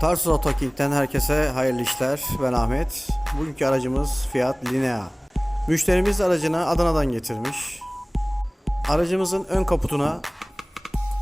Tarsus Otoking'den herkese hayırlı işler. Ben Ahmet. Bugünkü aracımız Fiat Linea. Müşterimiz aracını Adana'dan getirmiş. Aracımızın ön kaputuna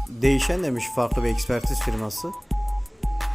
değişen demiş farklı bir ekspertiz firması.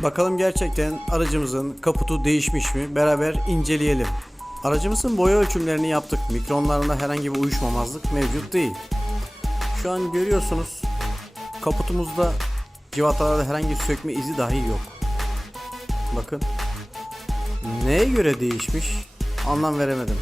Bakalım gerçekten aracımızın kaputu değişmiş mi? Beraber inceleyelim. Aracımızın boya ölçümlerini yaptık. Mikronlarında herhangi bir uyuşmamazlık mevcut değil. Şu an görüyorsunuz kaputumuzda civatalarda herhangi bir sökme izi dahi yok. Bakın. Neye göre değişmiş? Anlam veremedim.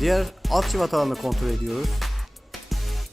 Diğer alt civatalarını kontrol ediyoruz.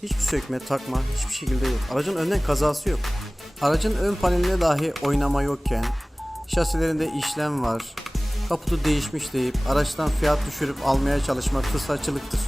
Hiçbir sökme, takma, hiçbir şekilde yok. Aracın önden kazası yok. Aracın ön panelinde dahi oynama yokken, şasilerinde işlem var, kaputu değişmiş deyip araçtan fiyat düşürüp almaya çalışmak fırsatçılıktır.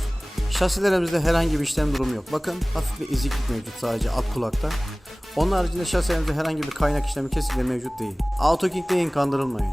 Şasilerimizde herhangi bir işlem durumu yok. Bakın hafif bir eziklik mevcut sadece alt kulakta. Onun haricinde şasilerimizde herhangi bir kaynak işlemi kesinlikle mevcut değil. AutoKing'de kandırılmayın.